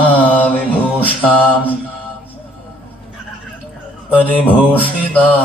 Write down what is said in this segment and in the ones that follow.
നാനാവിഭൂഷാം പരിഭൂഷിതാംഗം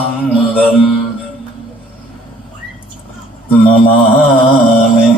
നമാമി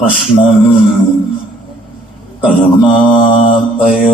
കൃഷ്ണം കരുണാപയോധിം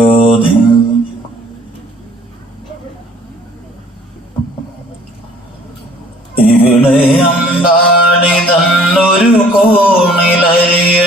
ഇവിടെ അമ്പാടി തന്നൊരു കോണിലരിയ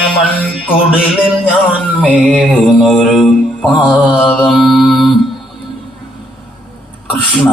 മൺകുടിലിൽ ഞാൻ മേവുന്നൊരു പാദം. കൃഷ്ണ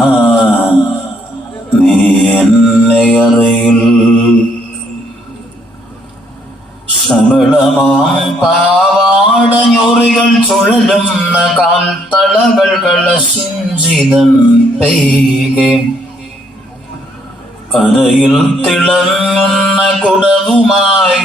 നീ എന്നെ അറിയിൽ ശബളമാം പാവാടഞ്ഞുറികൾ ചുഴലുന്ന കാൽത്തളകൾ കളശിഞ്ചിതൻ പെയ്കെ. കരയിൽ തിളങ്ങുന്ന കുടവുമായി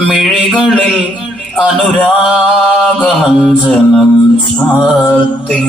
മിഴികളിൽ അനുരാഗമഞ്ജനം ചാർത്തി.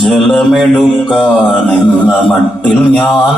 ജലമെടുക്കാനെന്ന മട്ടിൽ ഞാൻ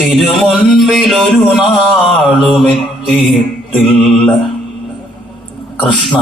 തിരുമുൻപിലൊരു നാളും എത്തിയിട്ടില്ല കൃഷ്ണ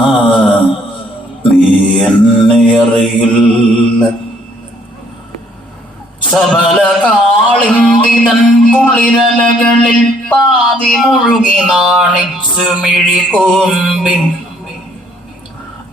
നീ എന്നെ അറിയില്ല. സബല കാളിന്തിതൻ കുളിരലകളിൽ പാതി മുഴുകി നാണിച്ചു മിഴികൂമ്പിൻ.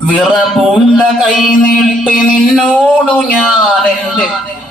വിറപൂണ്ട കൈ നീട്ടി നിന്നോടു ഞാൻ എന്റെ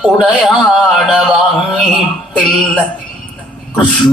ഉടയാട വാങ്ങിയിട്ടില്ല കൃഷ്ണ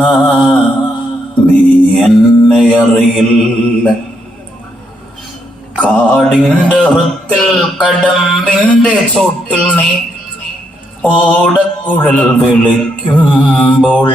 നീ എന്നെ അറിയില്ല. കാടിന്റെ ഹൃത്തിൽ കടമ്പിന്റെ ചോട്ടിൽ നീ ഓടക്കുഴൽ വിളിക്കുമ്പോൾ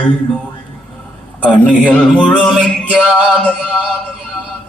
അണിയൽ മുഴുമിക്കാതെ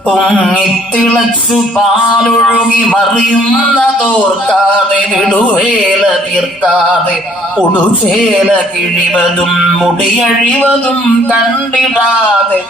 പൊങ്ങിത്തിളച്ചു പാലൊഴുകി മറിയുന്നതോർക്കാതെ വിടുവേല തീർക്കാതെ ഉടുചേല കിഴിവതും മുടിയഴിവതും കണ്ടിടാതെ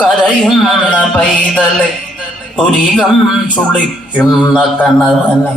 കരയുന്ന പൈതലെ പുരികം ചുളിക്കുന്ന കണവനെ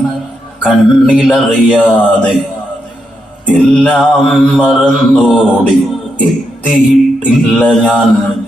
കണ്ണിലറിയാതെ എല്ലാം മറന്നോടി എത്തിയിട്ടില്ല ഞാൻ.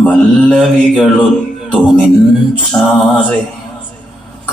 വല്ലവികളൊത്തു നിൻസാരെ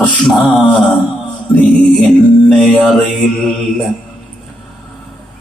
കൃഷ്ണ നീ എന്നെ അറിയില്ല.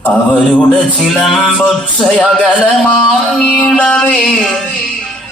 അവരുടെ ചിലമ്പൊച്ചയകലമാങ്ങിടവേ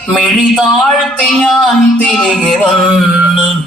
മിഴി താഴ്ത്തി ഞാൻ തിരികെ വന്നു.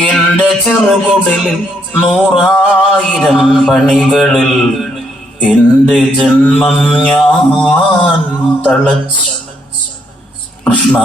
എന്റെ ചെറുകുടിൽ നൂറായിരം പണികളിൽ എന്റെ ജന്മം ഞാൻ തളച്ചു. കൃഷ്ണ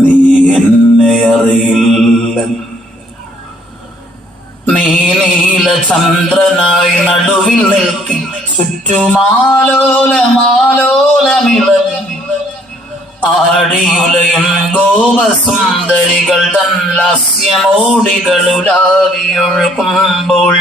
നീ എന്നെ അറിയില്ല. നീ നീല ചന്ദ്രനായി നടുവിൽ നിൽക്കി. ചുറ്റുമാലോലമാലോലമിളകി ആടിയുലയും ഗോമസുന്ദരികൾ തൻ ലാസ്യമോടികളുലാവിയൊഴുകുമ്പോൾ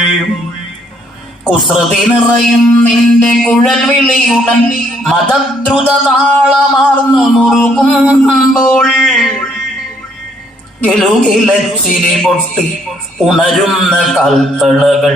കുസൃതി നിറയും നിന്റെ കുഴൽ വിളിയുടൻ മതദ്രുത താളമാർന്നു മുറുകുമ്പോൾ ഗലുകിലച്ചിരി പൊട്ടി ഉണരുന്ന കൽത്തളകൾ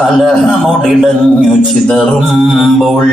കലഹമൊടിടഞ്ഞു ചിതറുമ്പോൾ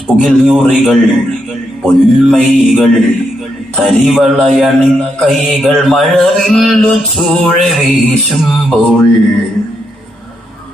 തുകിൽഞ്ഞുറികൾ പൊന്മൈകൾ തരിവളയണി കൈകൾ മഴവില്ലു ചൂഴ വീശുമ്പോൾ.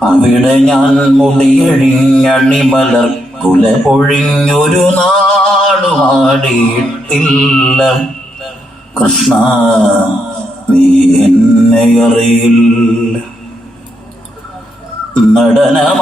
അവിടെ ഞാൻ മുടിയഴിഞ്ഞണിമലർ കുല പൊഴിഞ്ഞൊരു നാടുമാടിയിട്ടില്ല കൃഷ്ണ നീ എന്നെ അറിയില്ല.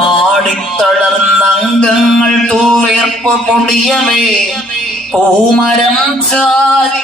നടനമാടിത്തളർന്ന അംഗങ്ങൾ തൂവേർപ്പ് പൊടിയവേ പൂമരം ചാരി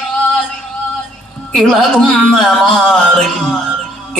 ഇളകുന്ന മാറി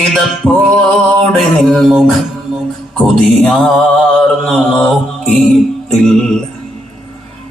ഇതപ്പോടെ നിൻമുഖ കൊതിയാർന്നു നോക്കിയിട്ടില്ല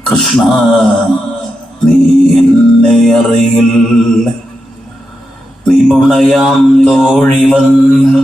കൃഷ്ണ നീ എന്നെ അറിയില്ല നിപുണയാം തോഴി വന്ന്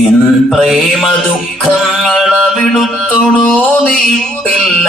എൻ പ്രേമ ദുഃഖങ്ങളവിടുത്തൊടൂതിയിട്ടില്ല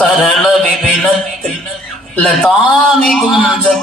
തരള വിപിനത്തിൽ ലതാനി കുഞ്ചത്തിൽ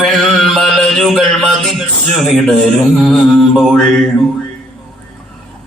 വെൺമലരുകൾ മതിച്ചു വിടരുമ്പോൾ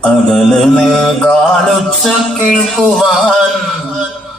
അകലെ കാലുച്ച കേൾക്കുവാൻ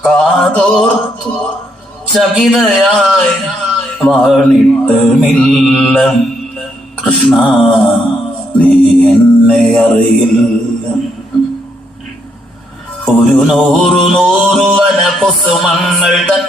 കാതോർത്തു ചകിതയായി വാണിട്ടുമില്ല. കൃഷ്ണ നീ എന്നെ അറിയില്ല. ഒരു നൂറു നൂറു തൻ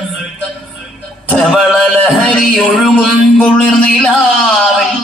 ധവളലഹരി ഒഴുകും കുളിർ നിലാവിൽ.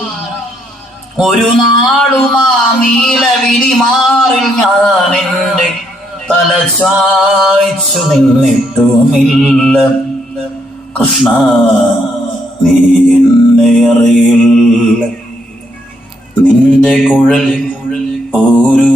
ഒരു നാളുമാ നീലവിരി മാറിൽ ഞാൻ എന്റെ തല നിന്നിട്ടുമില്ല. കൃഷ്ണ നീ എന്നെ അറിയില്ല. നിന്റെ കുഴൽ ഒരു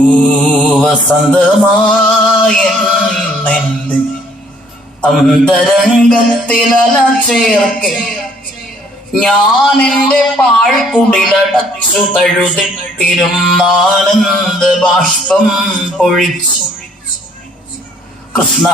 വസന്തമായ അന്തരംഗത്തിലല ചേർക്കെ. ഞാൻ എന്റെ പാഴ്ക്കുടിലടച്ചു തഴുതിട്ടിരുന്നാനന്ദ ബാഷ്പം പൊഴിച്ചു. കൃഷ്ണ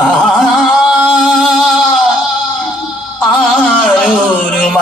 ആരോരും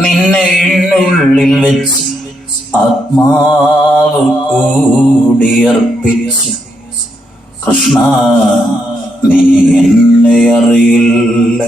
നിന്നെ എണ്ണുള്ളിൽ വെച്ച് ആത്മാവ് കൂടിയർപ്പിച്ച് കൃഷ്ണ നീ എന്നെ അറിയില്ല.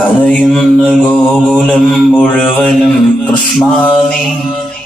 കരയുന്ന ഗോകുലം മുഴുവനും കൃഷ്ണ നീ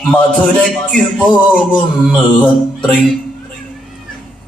മധുരയ്ക്കു പോകുന്നു അത്രയും.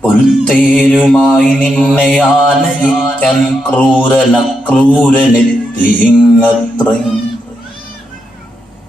പുൽത്തേരുമായി നിന്നെ ആനയിക്കാൻ ക്രൂരന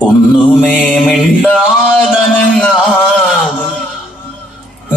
ഒന്നുമേ മിണ്ടാതനങ്ങാതെ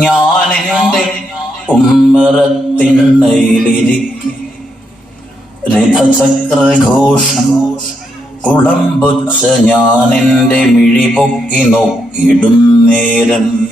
ഞാൻ എന്റെ ഉമ്മറത്തിണ്ണയിലിരിക്കും രഥചക്രഘോഷം കുളമ്പുച്ച ഞാൻ എന്റെ മിഴി പൊക്കി നോക്കിയിടും നേരം.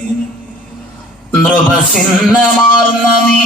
നൃപചിഹ്നമാർന്ന നീ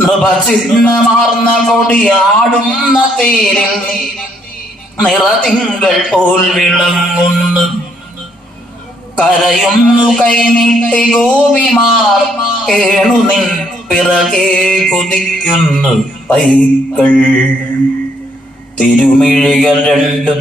നൃപചിഹ്നമാർന്ന കൊടിയാടുന്ന തേരിൽ നീ നിറതിങ്കൾ പോൽ വിളങ്ങുന്നു. കരയുന്നു കൈനീട്ടി ഗോപിമാർ കേണു നിൻ പിറകെ കുതിക്കുന്നു പൈക്കൾ. തിരുമിഴികൾ രണ്ടും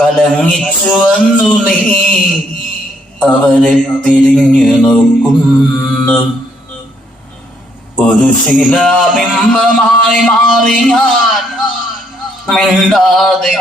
കലങ്ങിച്ചു വന്നു നീ അവരെ തിരിഞ്ഞു നോക്കുന്നു. ഒരു ശിലാബിംബമായി മാറി ഞാൻ മിണ്ടാതെ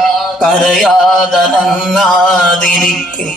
കരയാതിരിക്കെ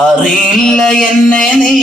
അറിയില്ല എന്നെ നീ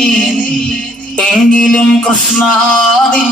എങ്കിലും കൃഷ്ണാദി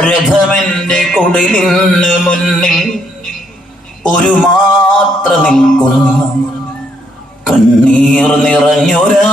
രഥമെന്റെ കുടിലിന് മുന്നിൽ ഒരു മാത്ര നിൽക്കുന്നു. കണ്ണീർ നിറഞ്ഞൊരാ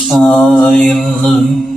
എന്നീർക്കുച്ചായുന്നു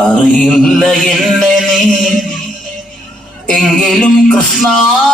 അറിയില്ല എന്നെ നീ. എങ്കിലും കൃഷ്ണ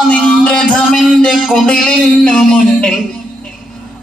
നിൻരഥമെന്റെ കുടിലിനു മുന്നിൽ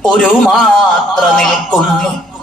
ഒരു മാത്ര നിൽക്കുന്നു.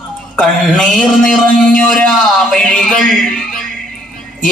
കണ്ണീർ നിറഞ്ഞൊരാമിഴികൾ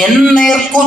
എന്നേർക്കുചായുന്നു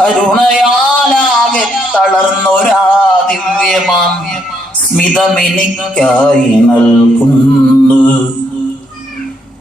കരുണയാലാകെ തളർന്നൊരാ ദിവ്യമാം. സ്മിതമെനിക്കായി നൽകുന്നു.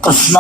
കൃഷ്ണ.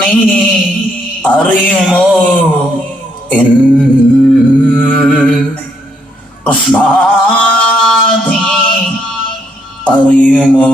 നീ അറിയുമോ കൃഷ്ണ? നീ അറിയുമോ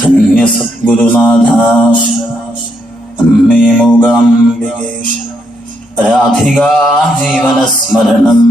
ധന്യ സദ്ഗുരുനാഥാശ അമ്മേ മൂകാംബികേശ രാധികാ ജീവനസ്മരണം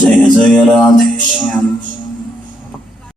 ജയ ജയ രാധേശ്യാം.